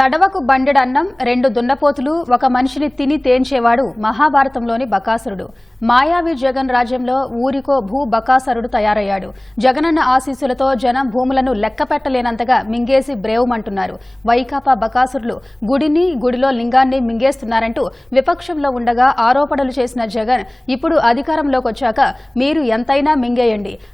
తడవకు బండెడన్నం రెండు దున్నపోతులు ఒక మనిషిని తిని తేంచేవాడు మహాభారతంలోని బకాసురుడు. మాయావి జగన్ రాజ్యంలో ఊరికో భూ బకాసురుడు తయారయ్యాడు. జగనన్న ఆశీస్సులతో జనం భూములను లెక్కపెట్టలేనంతగా మింగేసి బ్రేవుమంటున్నారు. వైకాపా బకాసురులు గుడిని గుడిలో లింగాన్ని మింగేస్తున్నారంటూ విపక్షంలో ఉండగా ఆరోపణలు చేసిన జగన్ ఇప్పుడు అధికారంలోకి వచ్చాక మీరు ఎంతైనా మింగేయండి.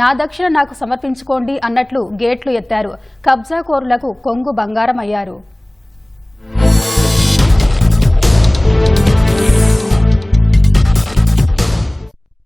నా దక్షిణ నాకు సమర్పించుకోండి అన్నట్లు గేట్లు ఎత్తారు. కబ్జాకోరులకు కొంగు బంగారం అయ్యారు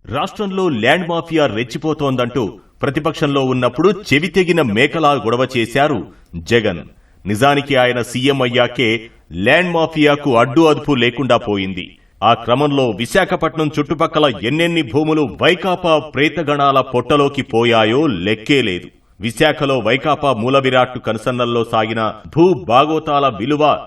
రాష్ట్రంలో ల్యాండ్ మాఫియా రెచ్చిపోతోందంటూ ప్రతిపక్షంలో ఉన్నప్పుడు చెవితెగిన మేకలా గొడవ చేశారు జగన్. నిజానికి ఆయన సీఎం అయ్యాకే ల్యాండ్ మాఫియాకు అడ్డు అదుపు లేకుండా పోయింది. ఆ క్రమంలో విశాఖపట్నం చుట్టుపక్కల ఎన్నెన్ని భూములు వైకాపా ప్రేతగణాల పొట్టలోకి పోయాయో లెక్కే లేదు. విశాఖలో వైకాపా మూలవిరాట్టు కనుసన్నల్లో సాగిన భూ భాగోతాల విలువ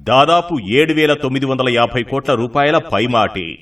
దాదాపు ఏడు వేల తొమ్మిది వందల యాభై కోట్ల రూపాయల పైమాటే.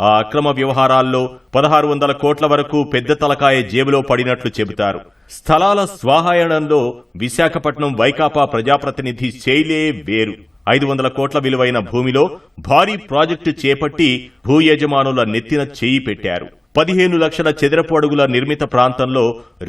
ఆ అక్రమ వ్యవహారాల్లో పదహారు వందల కోట్ల వరకు పెద్ద తలకాయ జేబులో పడినట్లు చెబుతారు. స్థలాల స్వాహాయణంలో విశాఖపట్నం వైకాపా ప్రజాప్రతినిధి శైలే వేరు. ఐదు వందల కోట్ల విలువైన భూమిలో భారీ ప్రాజెక్టు చేపట్టి భూ యజమానుల నెత్తిన చేయి పెట్టారు. పదిహేను లక్షల చదరపు అడుగుల నిర్మిత ప్రాంతంలో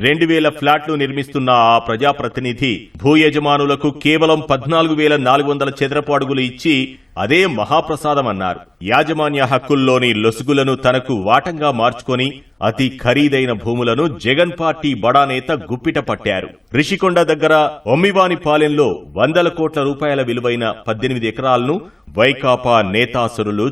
రెండు వేల ఫ్లాట్లు నిర్మిస్తున్న ఆ ప్రజాప్రతినిధి భూ యజమానులకు కేవలం పద్నాలుగు వేల నాలుగు వందల చదరపు అడుగులు ఇచ్చి అదే మహాప్రసాదమన్నారు. యాజమాన్య హక్కుల్లోని లొసుగులను తనకు వాటంగా మార్చుకొని అతి ఖరీదైన భూములను జగన్ పార్టీ బడా నేత గుప్పిట పట్టారు. రిషికొండ దగ్గర ఒమ్మివాని పాలెంలో వందల కోట్ల రూపాయల విలువైన పద్దెనిమిది ఎకరాలను వైకాపా నేతాసురులు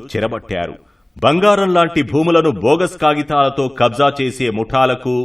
చెరబట్టారు. బంగారం లాంటి భూములను బోగస్ కాగితాలతో కబ్జా చేసే ముఠాలకు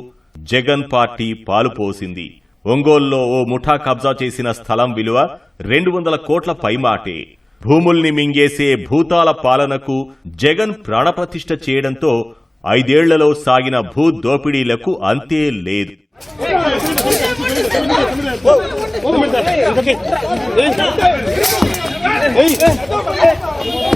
జగన్ పార్టీ పాలుపోసింది ఒంగోల్లో ఓ ముఠా కబ్జా చేసిన స్థలం విలువ రెండు వందల కోట్ల పైమాటే భూముల్ని మింగేసే భూతాల పాలనకు జగన్ ప్రాణప్రతిష్ఠ చేయడంతో ఐదేళ్ళలో సాగిన భూ దోపిడీలకు అంతే లేదు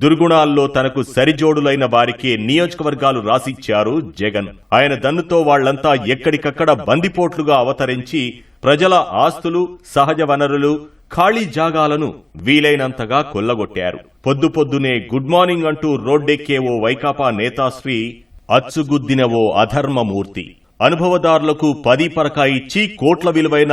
దుర్గుణాల్లో తనకు సరిజోడులైన వారికే నియోజకవర్గాలు రాసిచ్చారు జగన్. ఆయన దన్నుతో వాళ్ళంతా ఎక్కడికక్కడ బందిపోట్లుగా అవతరించి ప్రజల ఆస్తులు సహజ వనరులు ఖాళీ జాగాలను వీలైనంతగా కొల్లగొట్టారు. పొద్దు పొద్దునే గుడ్ మార్నింగ్ అంటూ రోడ్డెక్కే ఓ వైకాపా నేతాశ్రీ అచ్చుగుద్దిన ఓ అధర్మమూర్తి. అనుభవదారులకు పది పరకా ఇచ్చి కోట్ల విలువైన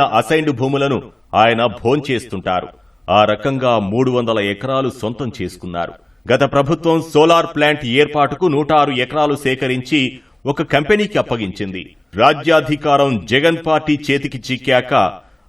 అసైన్డ్ భూములను ఆయన భోంచేస్తుంటారు. ఆ రకంగా మూడు వందల ఎకరాలు సొంతం చేసుకున్నారు. గత ప్రభుత్వం సోలార్ ప్లాంట్ ఏర్పాటుకు నూట ఆరు ఎకరాలు సేకరించి ఒక కంపెనీకి అప్పగించింది. రాజ్యాధికారం జగన్ పార్టీ చేతికి చిక్కాక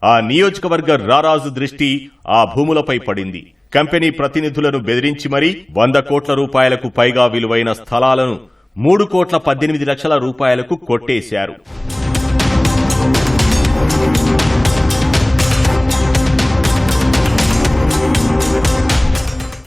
ఆ నియోజకవర్గ రారాజు దృష్టి ఆ భూములపై పడింది. కంపెనీ ప్రతినిధులను బెదిరించి మరీ వంద కోట్ల రూపాయలకు పైగా విలువైన స్థలాలను మూడు కోట్ల పద్దెనిమిది లక్షల రూపాయలకు కొట్టేశారు.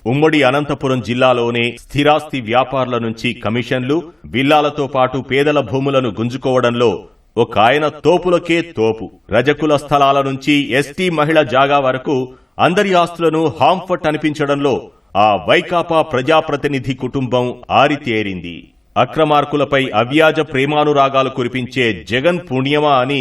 ఉమ్మడి అనంతపురం జిల్లాలోనే స్థిరాస్తి వ్యాపారుల నుంచి కమిషన్లు విల్లాలతో పాటు పేదల భూములను గుంజుకోవడంలో ఒక ఆయన తోపులకే తోపు. రజకుల స్థలాల నుంచి ఎస్టీ మహిళ జాగా వరకు అందరి ఆస్తులను హాంఫట్ అనిపించడంలో ఆ వైకాపా ప్రజాప్రతినిధి కుటుంబం ఆరితేరింది. అక్రమార్కులపై అవ్యాజ ప్రేమానురాగాలు కురిపించే జగన్ పుణ్యమా అని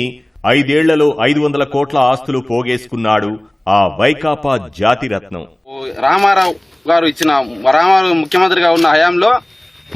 ఐదేళ్ళలో ఐదు వందల కోట్ల ఆస్తులు పోగేసుకున్నాడు ఆ వైకాపా జాతిరత్నం. రామారావు గారు ఇచ్చిన రామారావు ముఖ్యమంత్రిగా ఉన్న హయాంలో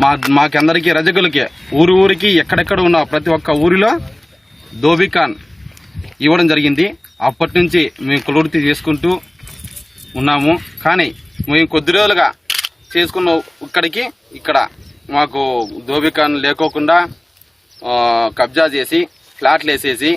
మా మాకందరికి రజకులకి ఊరు ఊరికి ఎక్కడెక్కడ ఉన్న ప్రతి ఒక్క ఊరిలో దోబికాన్ ఇవ్వడం జరిగింది. అప్పటి నుంచి మేము కులుర్తి చేసుకుంటూ ఉన్నాము. కానీ మేము కొద్ది రోజులుగా చేసుకున్న ఇక్కడికి ఇక్కడ మాకు దోబికాన్ లేకోకుండా ఆ, కబ్జా చేసి ఫ్లాట్లు వేసేసి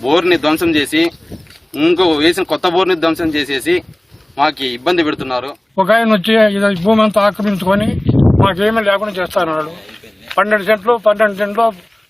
బోర్ని ధ్వంసం చేసి ఇంకో వేసిన కొత్త బోర్ని ధ్వంసం చేసేసి మాకు ఇబ్బంది పెడుతున్నారు. ఒక ఆయన వచ్చి ఇది భూమి అంతా ఆక్రమించుకొని మాకేమీ లేకుండా చేస్తానన్నాడు పన్నెండు సెంట్లు పన్నెండు సెంట్లు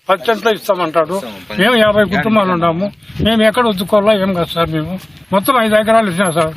పది సెంట్లు ఇస్తామంటాడు. మేము యాభై కుటుంబాలు ఉన్నాము. మేము ఎక్కడ ఉద్దుకోవాలా ఏం కాదు సార్ మేము. మొత్తం ఐదు ఎకరాలు ఇచ్చినా సార్.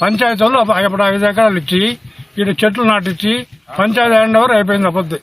పంచాయతీ వాళ్ళు ఇప్పుడు ఐదు ఎకరాలు ఇచ్చి ఈయన చెట్లు నాటించి పంచాయతీ హ్యాండ్ ఓవర్ అయిపోయింది అబద్ధి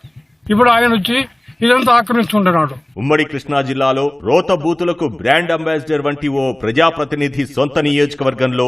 ఇప్పుడు ఆయన వచ్చి ఇదంతా ఆక్రమించుకుంటున్నాడు ఉమ్మడి కృష్ణా జిల్లాలో రోత బూతులకు బ్రాండ్ అంబాసిడర్ వంటి ఓ ప్రజాప్రతినిధి సొంత నియోజకవర్గంలో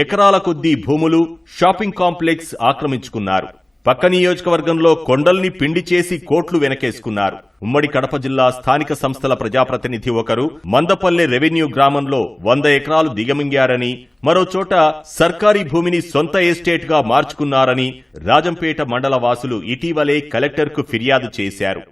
ఎకరాల కొద్దీ భూములు షాపింగ్ కాంప్లెక్స్ ఆక్రమించుకున్నారు. పక్క నియోజకవర్గంలో కొండల్ని పిండి చేసి కోట్లు వెనకేసుకున్నారు. ఉమ్మడి కడప జిల్లా స్థానిక సంస్థల ప్రజాప్రతినిధి ఒకరు మందపల్లె రెవెన్యూ గ్రామంలో వంద ఎకరాలు దిగమింగారని మరో చోట సర్కారీ భూమిని సొంత ఎస్టేట్గా మార్చుకున్నారని రాజంపేట మండల వాసులు ఇటీవలే కలెక్టర్కు ఫిర్యాదు చేశారు.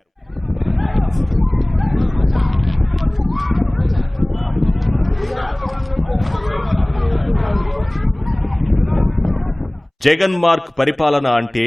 జగన్ మార్క్ పరిపాలన అంటే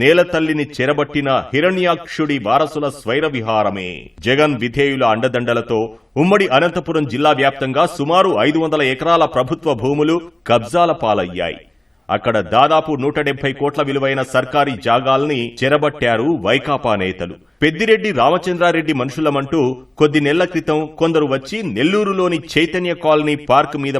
నేల తల్లిని చెరబట్టిన హిరణ్యాక్షుడి వారసుల స్వైర విహారమే జగన్ విధేయుల అండదండలతో ఉమ్మడి అనంతపురం జిల్లా వ్యాప్తంగా సుమారు ఐదు వందల ఎకరాల ప్రభుత్వ భూములు కబ్జాల పాలయ్యాయి. అక్కడ దాదాపు నూట డెబ్బై కోట్ల విలువైన సర్కారీ జాగాల్ని చెరబట్టారు వైకాపా నేతలు. పెద్దిరెడ్డి రామచంద్రారెడ్డి మనుషులమంటూ కొద్ది నెలల క్రితం కొందరు వచ్చి నెల్లూరులోని చైతన్య కాలనీ పార్క్ మీద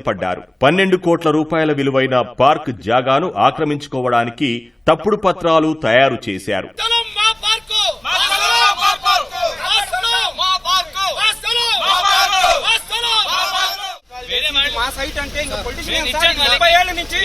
పడ్డారు. పన్నెండు కోట్ల రూపాయల విలువైన పార్క్ జాగాను ఆక్రమించుకోవడానికి తప్పుడు పత్రాలు తయారు చేశారు స్థలం మా పార్కు మా స్థలం మా పార్కు మా స్థలం మా పార్కు మా స్థలం మా పార్కు మా స్థలం మా పార్కు వేరే మాట మా సైట్ అంటే ఇంకా పొలిటిషియన్ నేను సార్ ఇచ్చాను నలభై ఏళ్ళ నుంచి?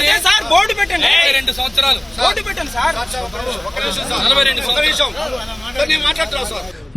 అదే సార్ బోర్డు పెట్టండి రెండు సంవత్సరాలు. బోర్డు పెట్టండి సార్.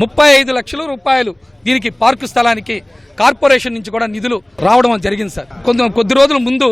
ముప్పై ఐదు లక్షల రూపాయలు దీనికి పార్కు స్థలానికి కార్పొరేషన్ నుంచి కూడా నిధులు రావడం జరిగింది సార్. కొంత కొద్ది రోజుల ముందు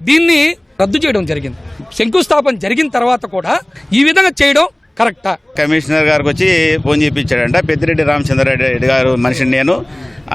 దీన్ని రద్దు చేయడం జరిగింది. శంకుస్థాపన జరిగిన తర్వాత కూడా ఈ విధంగా చేయడం కరెక్టా? కమిషనర్ గారికి వచ్చి ఫోన్ చేయించాడంట పెద్దిరెడ్డి రామచంద్రారెడ్డి గారు మనిషిని నేను.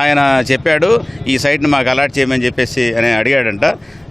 ఆయన చెప్పాడు ఈ సైట్ని మాకు అలాట్ చేయమని చెప్పేసి అని అడిగాడంట.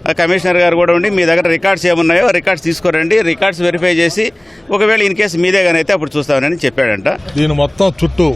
ఆ కమిషనర్ గారు కూడా ఉండి మీ దగ్గర రికార్డ్స్ ఏమున్నాయో రికార్డ్స్ తీసుకురండి రికార్డ్స్ వెరిఫై చేసి ఒకవేళ ఇన్ కేసు మీదే కానీ అయితే అప్పుడు చూస్తామని చెప్పాడంట. దీని మొత్తం చుట్టూ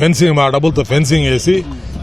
ఫెన్సింగ్ మా డబ్బులతో ఫెన్సింగ్ వేసి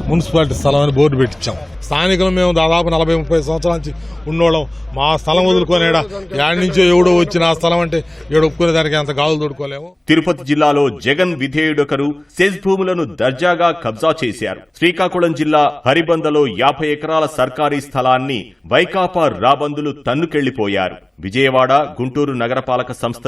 మున్సిపాలిటీ స్థలం అని బోర్డు పెట్టించాం. స్థానికులు మేము దాదాపు నలభై ముప్పై సంవత్సరాల నుంచి ఉన్నోళ్ళం. మా స్థలం వదులుకొనేడా? యాడ్ నుంచో ఎవడో వచ్చిన ఆ స్థలం అంటే ఏడు దానికి అంత గాలు తోడుకోలేము తిరుపతి జిల్లాలో జగన్ విధేయుడొకరు సెజ్ భూములను దర్జాగా కబ్జా చేశారు. శ్రీకాకుళం జిల్లా హరిబందలో యాభై ఎకరాల సర్కారీ స్థలాన్ని వైకాపా రాబందులు తన్నుకెళ్ళిపోయారు విజయవాడ గుంటూరు నగరపాలక సంస్థ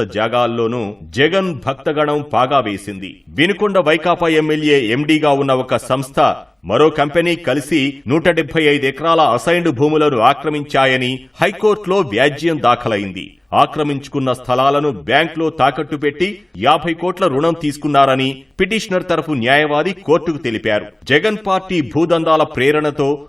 జాగాల్లోనూ జగన్ భక్తగణం పాగా వేసింది. వినుకొండ వైకాపా ఎమ్మెల్యే ఎండీగా ఉన్న ఒక సంస్థ మరో కంపెనీ కలిసి నూట డెబ్బై ఐదు ఎకరాల అసైన్డ్ భూములను ఆక్రమించాయని హైకోర్టులో వ్యాజ్యం దాఖలైంది. ఆక్రమించుకున్న స్థలాలను బ్యాంకులో తాకట్టు పెట్టి యాభై కోట్ల రుణం తీసుకున్నారని పిటిషనర్ తరఫు న్యాయవాది కోర్టుకు తెలిపారు. జగన్ పార్టీ భూదందాల ప్రేరణతో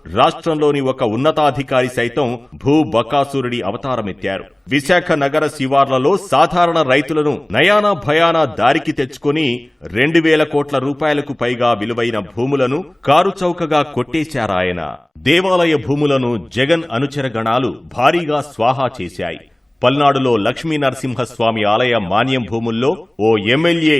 రాష్ట్రంలోని ఒక ఉన్నతాధికారి సైతం భూ బకాసురుడి అవతారమెత్తారు. విశాఖ నగర శివార్లలో సాధారణ రైతులను నయానా భయానా దారికి తెచ్చుకుని రెండు వేల కోట్ల రూపాయలకు పైగా విలువైన భూములను కారుచౌకగా కొట్టేశారాయన. దేవాలయ భూములను జగన్ అనుచర గణాలు భారీగా స్వాహా చేశాయి. పల్నాడులో లక్ష్మీ నరసింహస్వామి ఆలయ మాన్యం భూముల్లో ఓ ఎమ్మెల్యే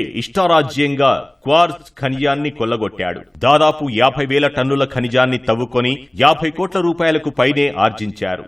ఇష్టారాజ్యంగా క్వార్జ్ ఖనిజాన్ని కొల్లగొట్టాడు. దాదాపు యాభై వేల టన్నుల ఖనిజాన్ని తవ్వుకొని యాభై కోట్ల రూపాయలకు పైనే ఆర్జించారు.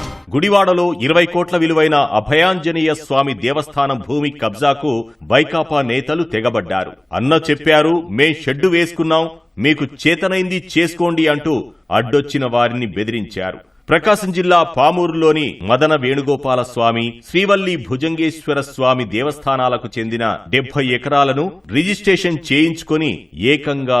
గుడివాడలో ఇరవై కోట్ల విలువైన అభయాంజనేయ స్వామి దేవస్థానం భూమి కబ్జాకు వైకాపా నేతలు తెగబడ్డారు. అన్న చెప్పారు మే షెడ్డు వేసుకున్నాం మీకు చేతనైంది చేసుకోండి అంటూ అడ్డొచ్చిన వారిని బెదిరించారు. ప్రకాశం జిల్లా పామూరులోని మదన వేణుగోపాల స్వామి శ్రీవల్లి భుజంగేశ్వర స్వామి దేవస్థానాలకు చెందిన డెబ్బై ఎకరాలను రిజిస్ట్రేషన్ చేయించుకొని ఏకంగా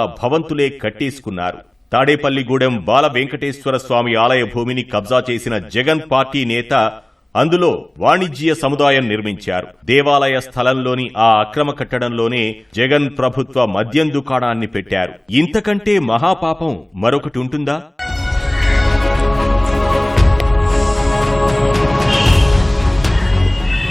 భవంతులే కట్టేసుకున్నారు. తాడేపల్లిగూడెం బాల వెంకటేశ్వర స్వామి ఆలయ భూమిని కబ్జా చేసిన జగన్ పార్టీ నేత అందులో వాణిజ్య సముదాయం నిర్మించారు. దేవాలయ స్థలంలోని ఆ అక్రమ కట్టడంలోనే జగన్ ప్రభుత్వ మద్యం దుకాణాన్ని పెట్టారు. ఇంతకంటే మహాపాపం మరొకటి ఉంటుందా?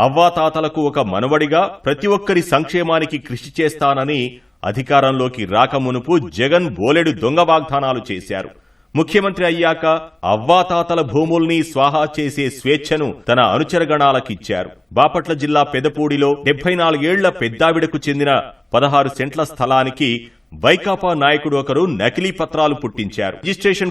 అవ్వాతాతలకు ఒక మనవడిగా ప్రతి ఒక్కరి సంక్షేమానికి కృషి చేస్తానని అధికారంలోకి రాకమునుపు జగన్ బోలెడు దొంగ వాగ్దానాలు చేశారు. ముఖ్యమంత్రి అయ్యాక అవ్వాతాతల భూముల్ని స్వాహా చేసే స్వేచ్ఛను తన అనుచరగణాలకిచ్చారు. బాపట్ల జిల్లా పెదపూడిలో డెబ్బై నాలుగేళ్ళ పెద్దావిడకు చెందిన పదహారు సెంట్ల స్థలానికి వైకాపా నాయకుడు ఒకరు నకిలీ పత్రాలు పుట్టించారు. రిజిస్ట్రేషన్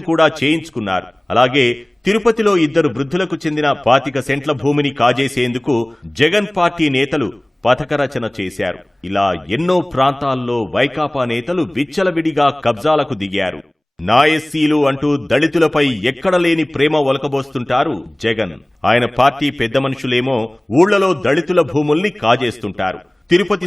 కూడా చేయించుకున్నారు. అలాగే తిరుపతిలో ఇద్దరు వృద్ధులకు చెందిన పాతిక సెంట్ల భూమిని కాజేసేందుకు జగన్ పార్టీ నేతలు పథకరచన చేశారు. ఇలా ఎన్నో ప్రాంతాల్లో వైకాపా నేతలు విచ్చలవిడిగా కబ్జాలకు దిగారు. నాయస్సీలు అంటూ దళితులపై ఎక్కడ లేని ప్రేమ ఒలకబోస్తుంటారు జగన్. ఆయన పార్టీ పెద్ద మనుషులేమో ఊళ్ళలో దళితుల భూముల్ని కాజేస్తుంటారు. తిరుపతి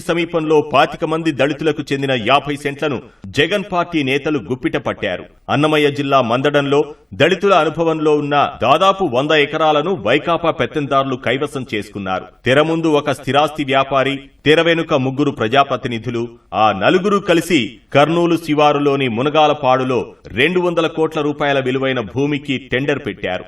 సమీపంలో పాతిక మంది దళితులకు చెందిన యాభై సెంట్లను జగన్ పార్టీ నేతలు గుప్పిట పట్టారు. అన్నమయ్య జిల్లా మందడంలో దళితుల అనుభవంలో ఉన్న దాదాపు వంద ఎకరాలను వైకాపా పెత్తందారులు కైవసం చేసుకున్నారు. తెర ముందు ఒక స్థిరాస్తి వ్యాపారి తెర వెనుక ముగ్గురు ప్రజాప్రతినిధులు ఆ నలుగురు కలిసి కర్నూలు శివారులోని మునగాలపాడులో రెండు వందల కోట్ల రూపాయల విలువైన భూమికి టెండర్ పెట్టారు.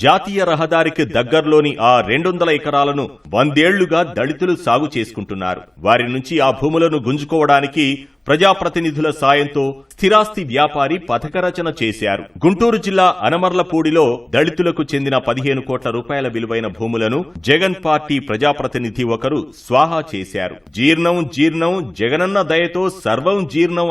జాతీయ రహదారికి దగ్గర్లోని ఆ రెండు వందల ఎకరాలను వందేళ్ళుగా దళితులు సాగు చేసుకుంటున్నారు. వారి నుంచి ఆ భూములను గుంజుకోవడానికి ప్రజాప్రతినిధుల సాయంతో స్థిరాస్తి వ్యాపారి పథకరచన చేశారు. గుంటూరు జిల్లా అనమర్లపూడిలో దళితులకు చెందిన పదిహేను కోట్ల రూపాయల విలువైన భూములను జగన్ పార్టీ ప్రజాప్రతినిధి ఒకరు స్వాహా చేశారు. జీర్ణం జీర్ణం జగనన్న దయతో సర్వం జీర్ణం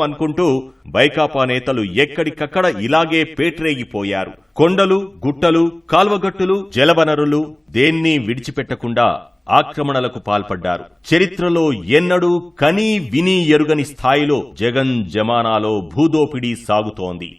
అనుకుంటూ వైకాపా నేతలు ఎక్కడికక్కడ ఇలాగే పేట్రేగిపోయారు. కొండలు గుట్టలు కాల్వగట్టులు జలవనరులు దేన్ని విడిచిపెట్టకుండా ఆక్రమణలకు పాల్పడ్డారు. చరిత్రలో ఎన్నడూ కనీ విని ఎరుగని స్థాయిలో జగన్ జమానాలో భూదోపిడీ సాగుతోంది.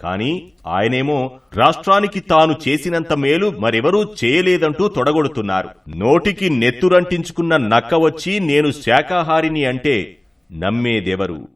కానీ ఆయనేమో రాష్ట్రానికి తాను చేసినంత మేలు మరెవరూ చేయలేదంటూ తొడగొడుతున్నారు. నోటికి నెత్తురంటించుకున్న నక్క వచ్చి నేను శాకాహారిని అంటే నమ్మేదెవరు?